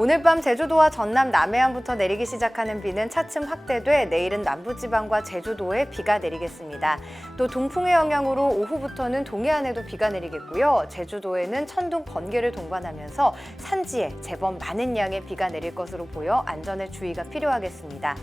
오늘 밤 제주도와 전남 남해안부터 내리기 시작하는 비는 차츰 확대돼 내일은 남부지방과 제주도에 비가 내리겠습니다. 또 동풍의 영향으로 오후부터는 동해안에도 비가 내리겠고요. 제주도에는 천둥 번개를 동반하면서 산지에 제법 많은 양의 비가 내릴 것으로 보여 안전에 주의가 필요하겠습니다.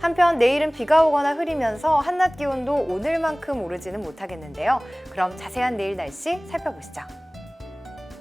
한편 내일은 비가 오거나 흐리면서 한낮 기온도 오늘만큼 오르지는 못하겠는데요. 그럼 자세한 내일 날씨 살펴보시죠.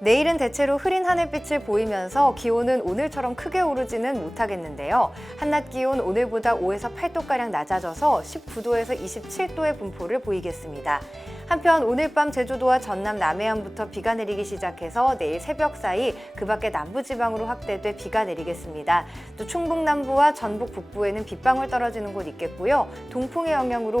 내일은 대체로 흐린 하늘빛을 보이면서 기온은 오늘처럼 크게 오르지는 못하겠는데요. 한낮 기온 오늘보다 5에서 8도가량 낮아져서 19도에서 27도의 분포를 보이겠습니다. 한편 오늘 밤 제주도와 전남 남해안부터 비가 내리기 시작해서 내일 새벽 사이 그 밖에 남부지방으로 확대돼 비가 내리겠습니다. 또 충북 남부와 전북 북부에는 빗방울 떨어지는 곳 있겠고요. 동풍의 영향으로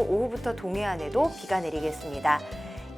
오후부터 동해안에도 비가 내리겠습니다.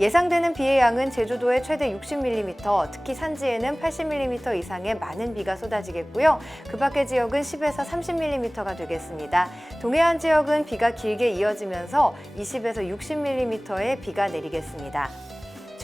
예상되는 비의 양은 제주도에 최대 60mm, 특히 산지에는 80mm 이상의 많은 비가 쏟아지겠고요. 그 밖의 지역은 10에서 30mm가 되겠습니다. 동해안 지역은 비가 길게 이어지면서 20에서 60mm의 비가 내리겠습니다.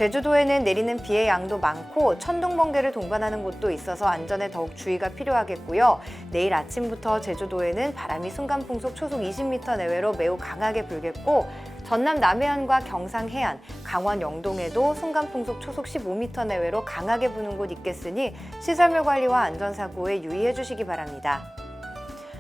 제주도에는 내리는 비의 양도 많고 천둥 번개를 동반하는 곳도 있어서 안전에 더욱 주의가 필요하겠고요. 내일 아침부터 제주도에는 바람이 순간 풍속 초속 20m 내외로 매우 강하게 불겠고 전남 남해안과 경상 해안, 강원 영동에도 순간 풍속 초속 15m 내외로 강하게 부는 곳 있겠으니 시설물 관리와 안전사고에 유의해 주시기 바랍니다.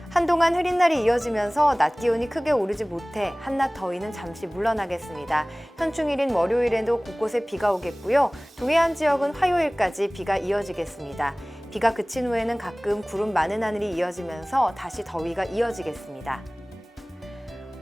한동안 흐린 날이 이어지면서 낮 기온이 크게 오르지 못해 한낮 더위는 잠시 물러나겠습니다. 현충일인 월요일에도 곳곳에 비가 오겠고요. 동해안 지역은 화요일까지 비가 이어지겠습니다. 비가 그친 후에는 가끔 구름 많은 하늘이 이어지면서 다시 더위가 이어지겠습니다.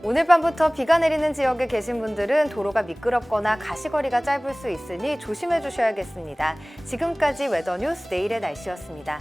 오늘 밤부터 비가 내리는 지역에 계신 분들은 도로가 미끄럽거나 가시거리가 짧을 수 있으니 조심해 주셔야겠습니다. 지금까지 웨더뉴스 내일의 날씨였습니다.